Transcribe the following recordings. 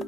My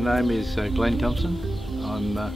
name is uh, Glenn Thompson. I'm a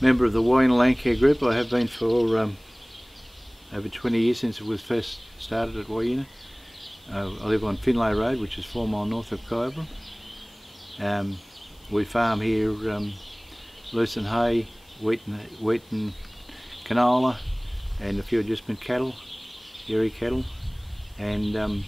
member of the Wyuna Landcare Group. I have been for um, over 20 years since it was first started at Wyuna. Uh, I live on Finlay Road, which is four mile north of Kyabram. Um, we farm here um, lucerne hay, wheat and, wheat and canola, and a few agistment cattle, dairy cattle. And um,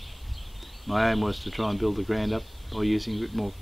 my aim was to try and build the ground up by using a bit more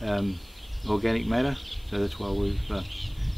um, organic matter. So that's why we've uh,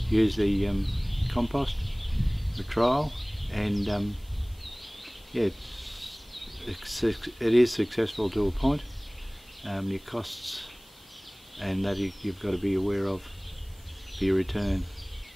used the um, compost for trial. And um, yeah it's, it's, it is successful to a point. Um, your costs and that you, have got to be aware of for your return.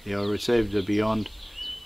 Yeah, I received a Beyond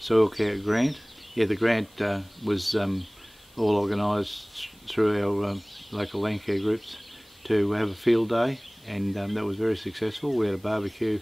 Soil Care grant. Yeah, the grant uh, was um, all organised through our um, local land care groups to have a field day and um, that was very successful. We had a barbecue,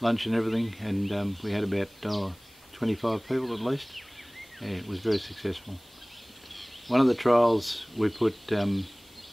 lunch and everything and um, we had about oh, 25 people at least. Yeah, it was very successful. One of the trials we put um,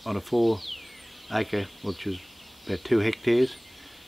on a four acre, which was about two hectares.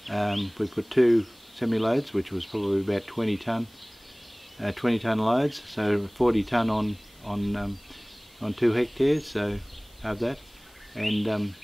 Um, we put two semi-loads, which was probably about 20 tonne, uh, 20 tonne loads, so 40 tonne on on um, on two hectares. So have that, and um,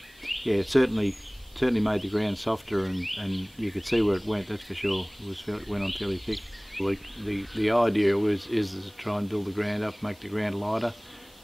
yeah, it certainly certainly made the ground softer, and, and you could see where it went. That's for sure. It was it went on fairly thick. The, the the idea was is to try and build the ground up, make the ground lighter.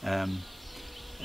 Um,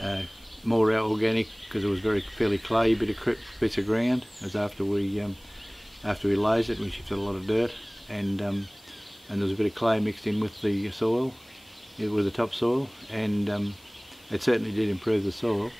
uh, more organic because it was very fairly clayey bit of bits of ground. As after we um, after we lased it, we shifted a lot of dirt and um, and there was a bit of clay mixed in with the soil, with the topsoil, and um, it certainly did improve the soil.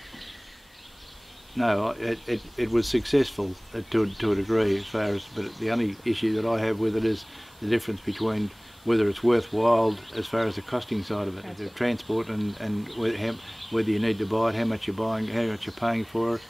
No, it, it, it was successful to, to a degree as far as, but the only issue that I have with it is the difference between whether it's worthwhile as far as the costing side of it, the transport and, and whether you need to buy it, how much you're buying, how much you're paying for it,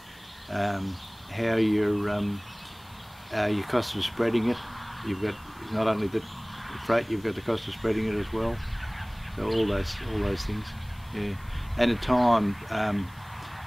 um, how your um, uh, your cost of spreading it. You've got not only the freight, you've got the cost of spreading it as well. So all those all those things, yeah. And at time, um,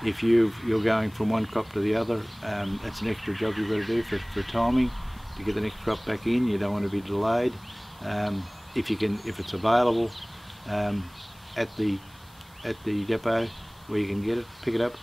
if you you're going from one crop to the other, um, that's an extra job you've got to do for, for timing to get the next crop back in. You don't want to be delayed. Um, if you can, if it's available um, at the at the depot where you can get it, pick it up.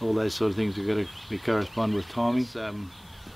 All those sort of things have got to be correspond with timing.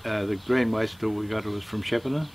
Uh, the green waste that we got was from Shepparton,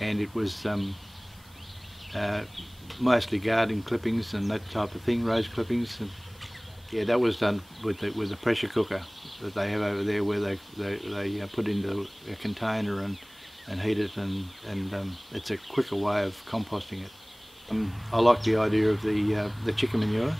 and it was um, uh, mostly garden clippings and that type of thing, rose clippings. And, yeah, that was done with the, with the pressure cooker that they have over there, where they they, they uh, put into a container and and heat it and, and um, it's a quicker way of composting it. Um, I like the idea of the, uh, the chicken manure.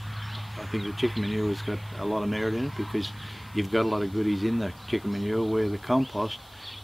I think the chicken manure has got a lot of merit in it because you've got a lot of goodies in the chicken manure where the compost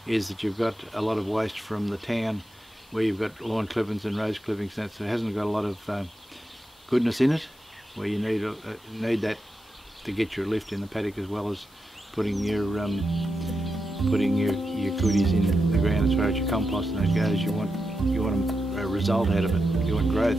is that you've got a lot of waste from the town where you've got lawn clippings and rose clippings and so it hasn't got a lot of um, goodness in it where you need, a, need that to get your lift in the paddock as well as putting your um, putting your, your goodies in the ground as far as your compost and that goes. You want you want a result out of it. You want growth.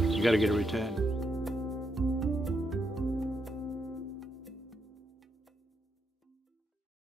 You got to get a return.